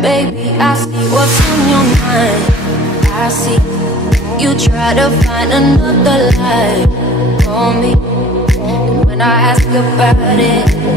Baby, I see what's on your mind. I see you try to find another life for me. And when I ask about it,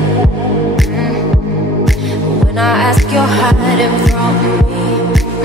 when I ask, you're hiding from me.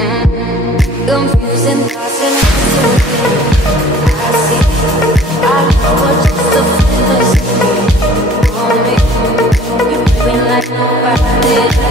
Mm, confusing thoughts and mystery. I see, I know what just the fantasy for me. You feel like nobody.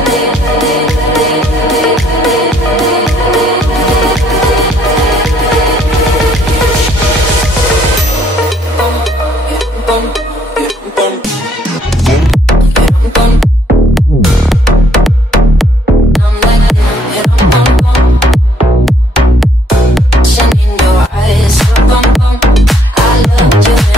I'm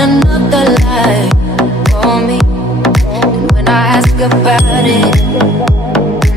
another life for me. And when I ask about it,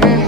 mm,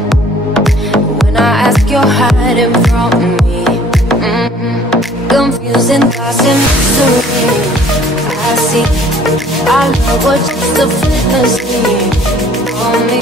when I ask, you're hiding from me. Mm-mm. Confusing thoughts and mystery. I see, I know what just a fantasy for me.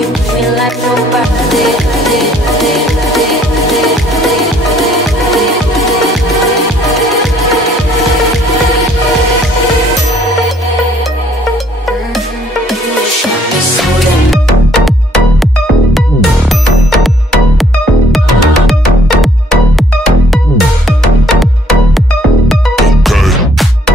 You feel like nobody.